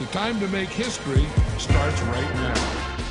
The time to make history starts right now.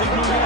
signo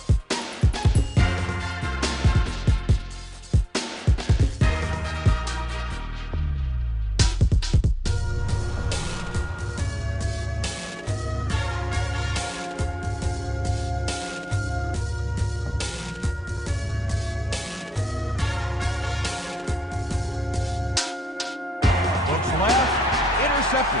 intercepted.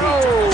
No!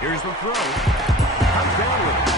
Here's the throw. Comes down with it.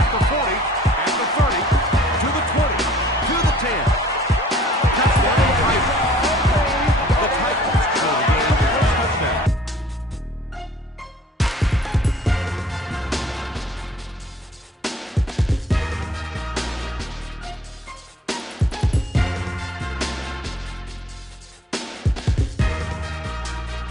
At the 40.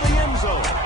for the end zone.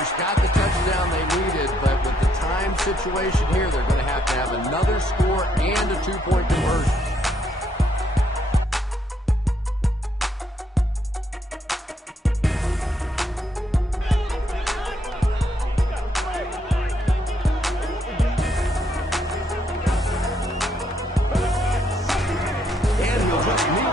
Chargers got the touchdown they needed, but with the time situation here, they're going to have to have another score and a two-point conversion.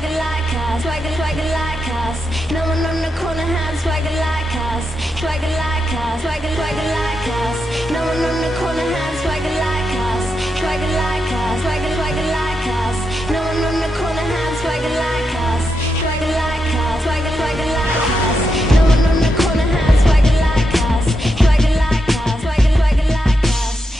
swagger like us, swagger, swagger like us. No one on the corner has swagger like us, swagger like us, swagger, swagger like us. No one on the corner has swagger like us, swagger like us.